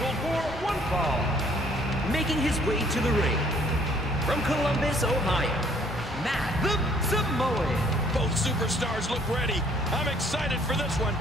scheduled for one fall. Making his way to the ring, from Columbus, Ohio, Matt the Samoan. Both superstars look ready. I'm excited for this one.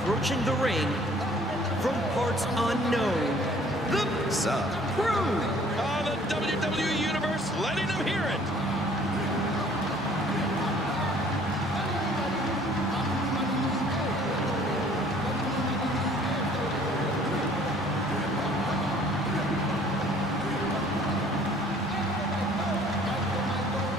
Approaching the ring, from parts unknown, the Crew. Oh, the WWE Universe letting them hear it.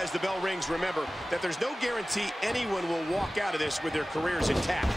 As the bell rings, remember that there's no guarantee anyone will walk out of this with their careers intact.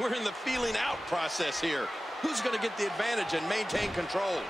We're in the feeling out process here. Who's going to get the advantage and maintain control?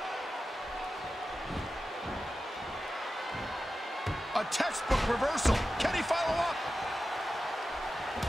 A textbook reversal. Can he follow up?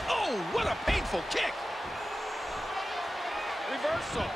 Oh, what a painful kick. Reversal.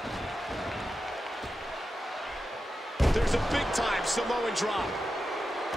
There's a big-time Samoan drop.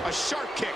A sharp kick.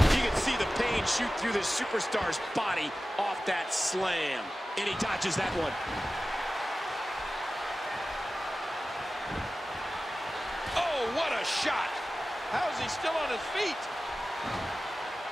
You can see the pain shoot through this superstar's body off that slam. And he dodges that one. Oh, what a shot. How is he still on his feet?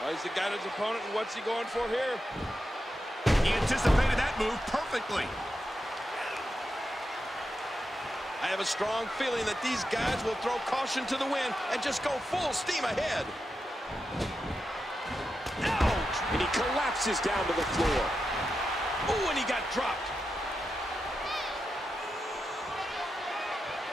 Well, he's got his opponent, and what's he going for here? He anticipated that move perfectly. I have a strong feeling that these guys will throw caution to the wind and just go full steam ahead. Ouch! And he collapses down to the floor. Ooh, and he got dropped.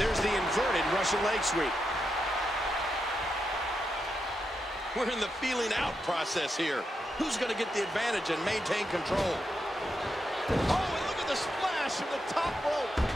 There's the inverted Russian leg sweep. We're in the feeling out process here. Who's going to get the advantage and maintain control? Oh, and look at the splash from the top rope.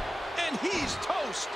And he's toast.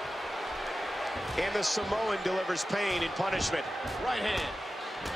And the Samoan delivers pain and punishment. Right hand.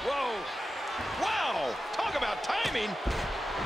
Whoa. Wow. Talk about timing.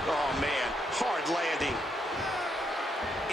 Oh, man. Hard landing.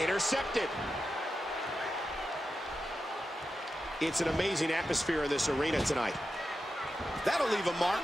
Intercepted. It's an amazing atmosphere in this arena tonight. That'll leave a mark.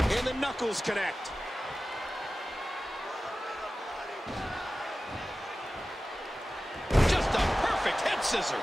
And the knuckles connect. Just a perfect head scissor.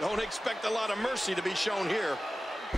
Don't expect a lot of mercy to be shown here.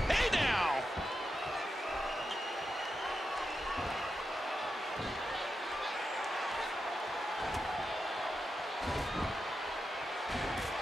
Hey now!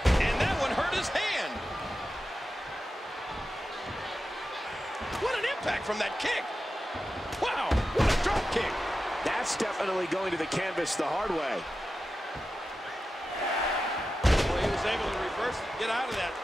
And that one hurt his hand. What an impact from that kick. Wow, what a drop kick. That's definitely going to the canvas the hard way. Well, he was able to reverse it, get out of that.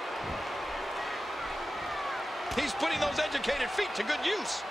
He's putting those educated feet to good use.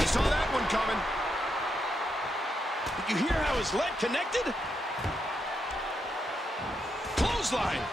He saw that one coming. Did you hear how his leg connected? Clothesline.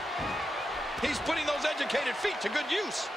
He's putting those educated feet to good use.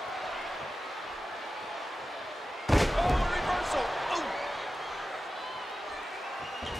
Oh, reversal. Oh.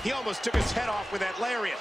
He almost took his head off with that lariat.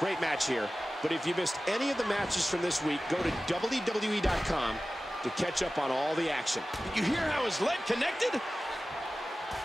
Great match here. But if you missed any of the matches from this week, go to WWE.com to catch up on all the action. Did you hear how his leg connected?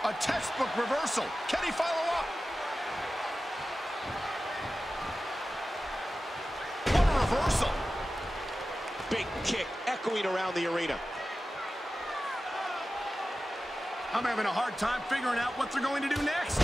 A textbook reversal. Can he follow up? What a reversal. Big kick echoing around the arena. I'm having a hard time figuring out what they're going to do next.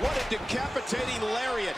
What a decapitating lariat.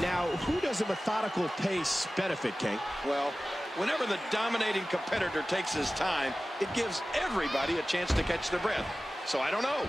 Now, who does a methodical pace benefit, King? Well, whenever the dominating competitor takes his time, it gives everybody a chance to catch their breath. So I don't know.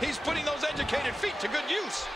He's putting those educated feet to good use.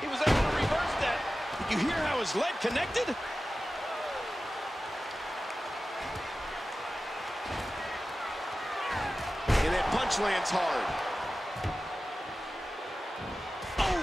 He was able to reverse that. Did you hear how his leg connected? And that punch lands hard.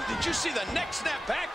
Did you see the neck snap back?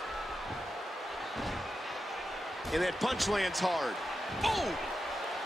And that punch lands hard. Oh,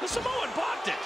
the Samoan blocked it.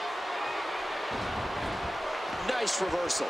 Nice reversal.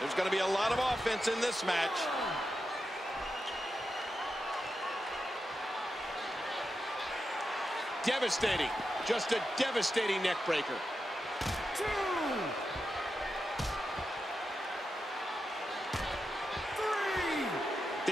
There's going to be a lot of offense in this match. Devastating. Just a devastating neck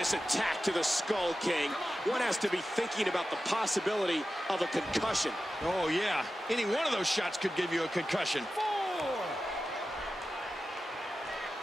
This attack to the Skull King. One has to be thinking about the possibility of a concussion. Oh, yeah. Any one of those shots could give you a concussion.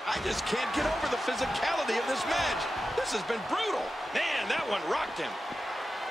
I just can't get over the physicality of this match. This has been brutal. Man, that one rocked him.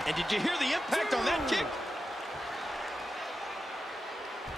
And did you hear the impact on that kick?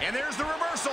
And there's the reversal.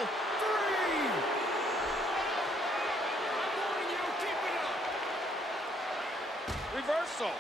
Reversal.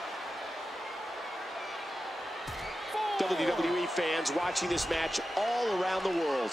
WWE fans watching this match all around the world.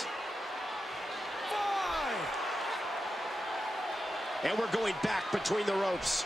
And we're going back between the ropes.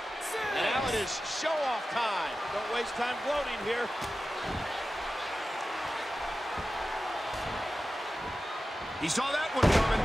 And now it is show-off time. Don't waste time gloating here. He saw that one coming.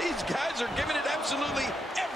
These guys are giving it absolutely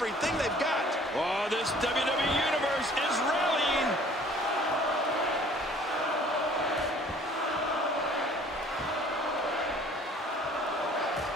everything they've got. Oh, this WWE Universe is rallying.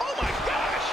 Oh, my gosh.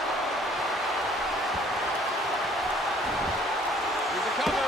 Here's a cover.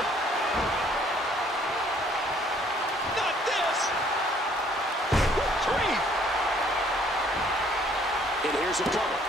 Not this. Retrieve. And here's a cover.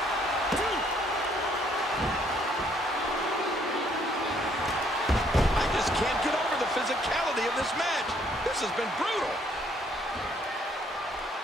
I just can't get over the physicality of this match. This has been brutal.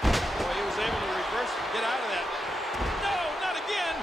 Boy, he was able to reverse and get out of that. No, not again.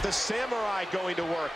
The Samurai going to work.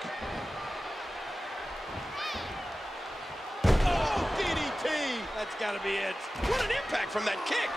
Oh, DDT. That's got to be it. What an impact from that kick.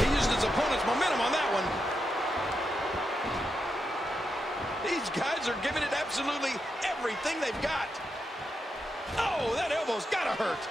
He used his opponent's momentum on that one. These guys are giving it absolutely everything they've got. Oh, that elbow's got to hurt.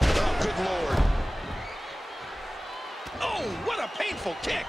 Oh, good lord. Oh, what a painful kick.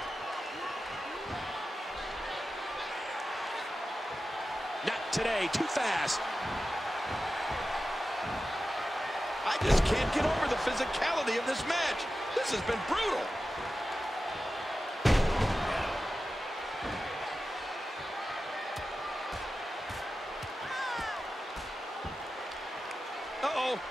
Not today. Too fast. I just can't get over the physicality of this match. This has been brutal.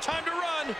Time to run.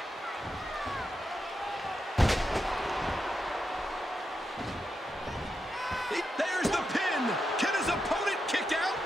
There's the pin. Can his opponent kick out?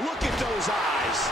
Look at those eyes.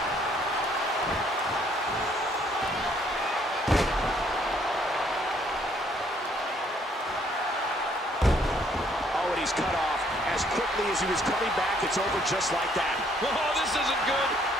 Oh, and he's cut off. As quickly as he was coming back, it's over just like that. Oh, this isn't good.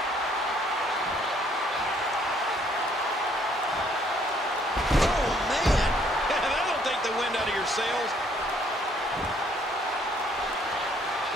Sails.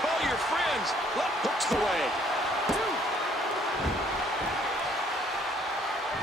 Call your friends. Let Hooks the leg.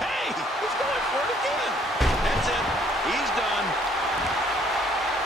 Hey, he's going for it again. That's it. He's done.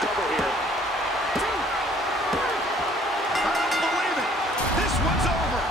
Cover here. I don't believe it. This one's over.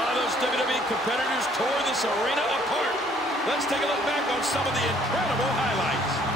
Oh, those WWE competitors tore this arena apart. Let's take a look back on some of the incredible highlights.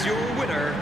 Is your winner,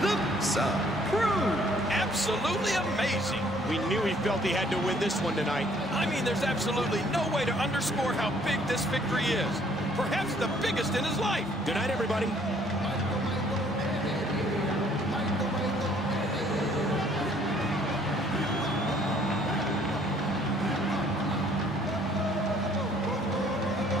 the Sabu. Absolutely amazing. We knew he felt he had to win this one tonight. I mean, there's absolutely no way to underscore how big this victory is. Perhaps the biggest in his life. Good night, everybody.